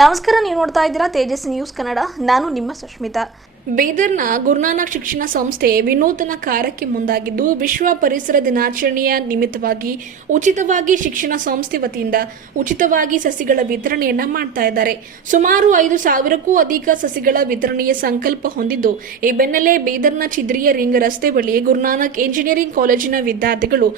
ನಮಸ್ಕಾರ ನೀವು ನೋಡ್ತಾ ಇದ್ದೀರಾ ತೇಜಸ್ ನ್ಯೂಸ್ ಕನ್ನಡ. ನಾನು ನಿಮ್ಮ ಸುಷ್ಮಿತಾ ಬೀದರ್ನ ಗುರುನಾನಕ್ ಶಿಕ್ಷಣ ಸಂಸ್ಥೆ ವಿನೂತನ ಕಾರ್ಯಕ್ಕೆ ಮುಂದಾಗಿದ್ದು, ವಿಶ್ವ ಪರಿಸರ ದಿನಾಚರಣೆಯ ನಿಮಿತ್ತವಾಗಿ ಉಚಿತವಾಗಿ ಶಿಕ್ಷಣ ಸಂಸ್ಥೆ ವತಿಯಿಂದ ಉಚಿತವಾಗಿ ಸಸಿಗಳ ವಿತರಣೆಯನ್ನ ಮಾಡ್ತಾ ಇದ್ದಾರೆ. ಸುಮಾರು ಐದು ಸಾವಿರಕ್ಕೂ ಅಧಿಕ ಸಸಿಗಳ ವಿತರಣೆಯ ಸಂಕಲ್ಪ ಹೊಂದಿದ್ದು, ಈ ಬೆನ್ನಲ್ಲೇ ಬೀದರ್ನ ಚಿದ್ರಿಯ ರಿಂಗ್ ರಸ್ತೆ ಬಳಿ ಗುರುನಾನಕ್ ಇಂಜಿನಿಯರಿಂಗ್ ಕಾಲೇಜಿನ ವಿದ್ಯಾರ್ಥಿಗಳು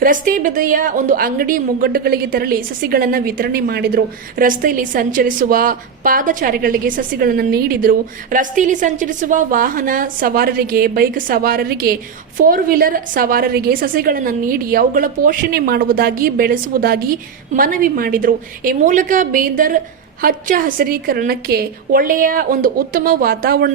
ರಸ್ತೆ ಬದಿಯ ಒಂದು ಅಂಗಡಿ ಮುಗ್ಗಟ್ಟುಗಳಿಗೆ ತೆರಳಿ ಸಸಿಗಳನ್ನು ವಿತರಣೆ ಮಾಡಿದರು. ರಸ್ತೆಯಲ್ಲಿ ಸಂಚರಿಸುವ ಪಾದಚಾರಿಗಳಿಗೆ ಸಸಿಗಳನ್ನು ನೀಡಿದರು. ರಸ್ತೆಯಲ್ಲಿ ಸಂಚರಿಸುವ ವಾಹನ ಸವಾರರಿಗೆ, ಬೈಕ್ ಸವಾರರಿಗೆ ಫೋರ್ ವೀಲರ್ ಸವಾರರಿಗೆ ಸಸಿಗಳನ್ನು ನೀಡಿ ಅವುಗಳ ಪೋಷಣೆ ಮಾಡುವುದಾಗಿ, ಬೆಳೆಸುವುದಾಗಿ ಮನವಿ ಮಾಡಿದರು. ಈ ಮೂಲಕ ಬೀದರ್ ಹಚ್ಚ ಹಸಿರೀಕರಣಕ್ಕೆ ಒಳ್ಳೆಯ ಒಂದು ಉತ್ತಮ ವಾತಾವರಣ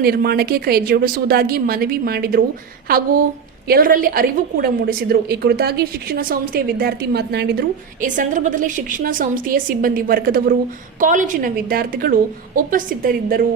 ನಿರ್ಮಾಣಕ್ಕೆ ಕೈ ಜೋಡಿಸುವುದಾಗಿ ಮನವಿ ಮಾಡಿದರು ಹಾಗೂ ಎಲ್ಲರಲ್ಲಿ ಅರಿವು ಕೂಡ ಮೂಡಿಸಿದರು. ಈ ಕುರಿತಾಗಿ ಶಿಕ್ಷಣ ಸಂಸ್ಥೆಯ ವಿದ್ಯಾರ್ಥಿ ಮಾತನಾಡಿದರು. ಈ ಸಂದರ್ಭದಲ್ಲಿ ಶಿಕ್ಷಣ ಸಂಸ್ಥೆಯ ಸಿಬ್ಬಂದಿ ವರ್ಗದವರು, ಕಾಲೇಜಿನ ವಿದ್ಯಾರ್ಥಿಗಳು ಉಪಸ್ಥಿತರಿದ್ದರು.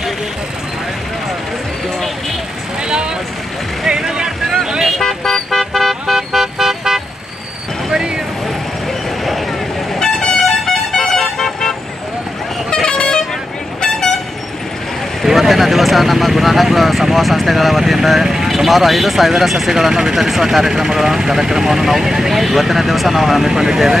ಇವತ್ತಿನ ದಿವಸ ನಮ್ಮ ಗುರುನಾನಕ್ ಸಮೂಹ ಸಂಸ್ಥೆಗಳ ವತಿಯಿಂದ ಸುಮಾರು ಐದು ಸಾವಿರ ಸಸಿಗಳನ್ನು ವಿತರಿಸುವ ಕಾರ್ಯಕ್ರಮಗಳ ಕಾರ್ಯಕ್ರಮವನ್ನು ನಾವು ಇವತ್ತಿನ ದಿವಸ ನಾವು ಹಮ್ಮಿಕೊಂಡಿದ್ದೇವೆ.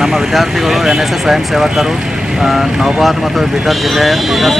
ನಮ್ಮ ವಿದ್ಯಾರ್ಥಿಗಳು ಎನ್ ಎಸ್ ಎಸ್ ಸ್ವಯಂ ಸೇವಕರು ನವಬಾದ್ ಮತ್ತು ಬೀದರ್ ಜಿಲ್ಲೆ ಬೀದರ್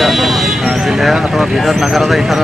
ಜಿಲ್ಲೆ ಅಥವಾ ಬೀದರ್ ನಗರದ ಇತರ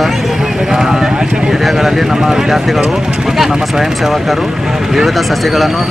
ಏರಿಯಾಗಳಲ್ಲಿ ನಮ್ಮ ವಿದ್ಯಾರ್ಥಿಗಳು ಮತ್ತು ನಮ್ಮ ಸ್ವಯಂ ಸೇವಕರು ವಿವಿಧ ಸಸಿಗಳನ್ನು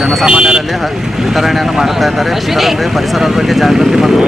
ಜನಸಾಮಾನ್ಯರಲ್ಲಿ ವಿತರಣೆಯನ್ನು ಮಾಡ್ತಾ ಇದ್ದಾರೆ. ಇದರಲ್ಲಿ ಪರಿಸರದ ಬಗ್ಗೆ ಜಾಗೃತಿ ಮತ್ತು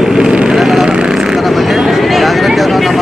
ಗಿಡಗಳನ್ನು ಬೆಳೆಸುವುದರ ಬಗ್ಗೆ ಜಾಗೃತಿಯನ್ನು ನಮ್ಮ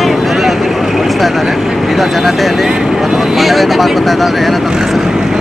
ಇದ್ದಾರೆ. ಬೀದರ್ ಜನತೆಯಲ್ಲಿ ಒಂದು ಮನವಿಯನ್ನು ಮಾಡ್ಕೊತಾ ಇದ್ದಾರೆ. ಏನಂತಂದರೆ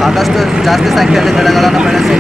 ಆದಷ್ಟು ಜಾಸ್ತಿ ಸಂಖ್ಯೆಯಲ್ಲಿ ಗಿಡಗಳನ್ನು ಬೆಳೆಸಿ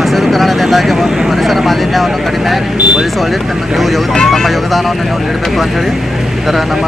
ಹಸಿರುಕರಣದಿಂದಾಗಿ ಪರಿಸರ ಮಾಲಿನ್ಯವನ್ನು ಕಡಿಮೆ ಒಲಿಸುವಲ್ಲಿ ನೀವು ತಮ್ಮ ಯೋಗದಾನವನ್ನು ನೀವು ನೀಡಬೇಕು ಅಂತೇಳಿ ಇದರ ನಮ್ಮ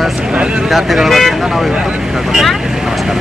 ವಿದ್ಯಾರ್ಥಿಗಳ ವತಿಯಿಂದ ನಾವು ಇವತ್ತು ಕೇಳ್ಕೊಳ್ತೀವಿ. ನಮಸ್ಕಾರ.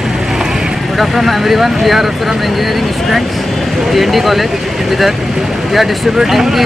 Good afternoon everyone we are ಅಸುರಮ್ engineering students G N D college whether we are distributing the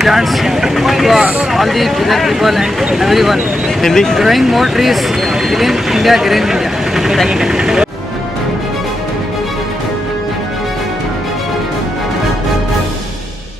plants to all the Bidar people and everyone drawing more trees in India green India thank you